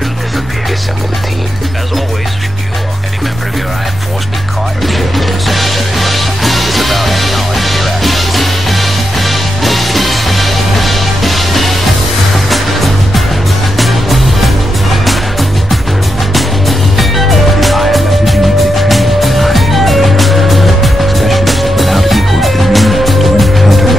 should disappear. Assemble the team. As always, should you or any member of your Iron Force be caught, Secretary